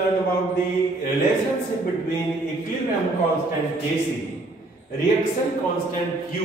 learn about the relationship between equilibrium constant Kc, reaction constant Q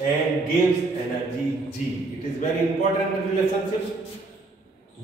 and Gibbs energy G. It is very important relationship.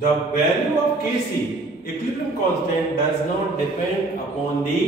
The value of Kc, equilibrium constant, does not depend upon the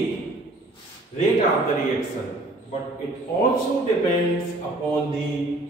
rate of the reaction, but it also depends upon the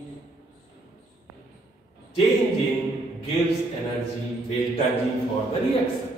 change in Gibbs energy delta G for the reaction.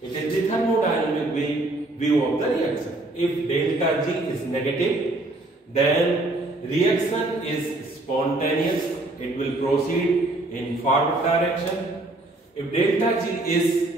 It is the thermodynamic view of the reaction. If delta G is negative, then reaction is spontaneous. It will proceed in forward direction. If delta G is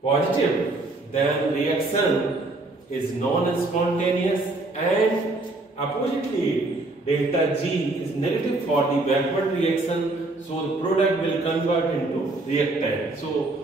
positive, then reaction is non-spontaneous and oppositely delta G is negative for the backward reaction so the product will convert into reactant. So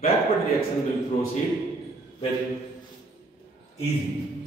backward reaction will proceed very easy.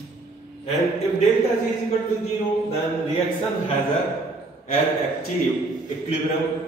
And if delta G is equal to 0, then reaction has a has achieved equilibrium.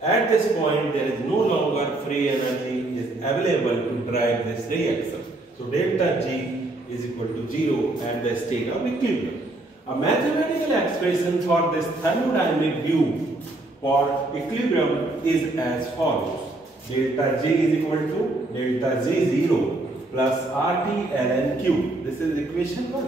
At this point, there is no longer free energy is available to drive this reaction. So delta G is equal to 0 at the state of equilibrium. A mathematical expression for this thermodynamic view for equilibrium is as follows delta G is equal to delta Z 0 plus RT ln Q. This is equation 1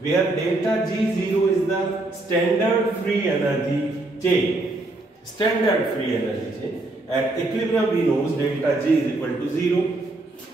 where delta G 0 is the standard free energy chain. Standard free energy chain. At equilibrium we know delta G is equal to 0.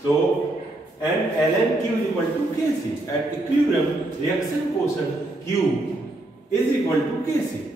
So and ln Q is equal to Kc. At equilibrium reaction quotient Q is equal to Kc.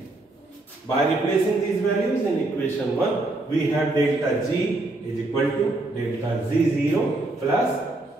By replacing these values in equation 1 we have delta G is equal to delta G0 plus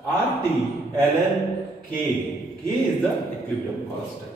RT ln K. K is the equilibrium constant.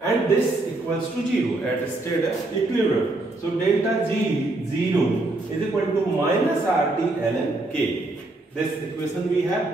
And this equals to 0 at a state equilibrium. So delta G0 is equal to minus RT ln K. This equation we have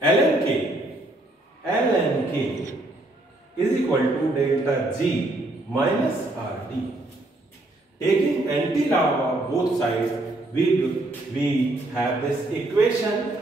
ln K. ln K is equal to delta G minus RT. Taking anti-log of both sides, we, we have this equation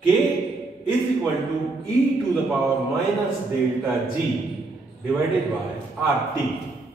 K is equal to e to the power minus delta G divided by RT.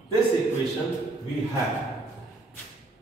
This equation we have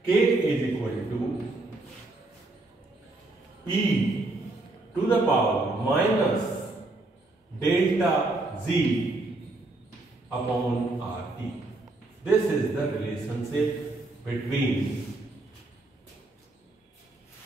K is equal to e to the power minus delta G upon RT. This is the relationship between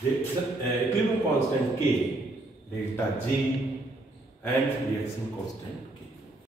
the uh, equilibrium constant K, delta G and reaction constant K.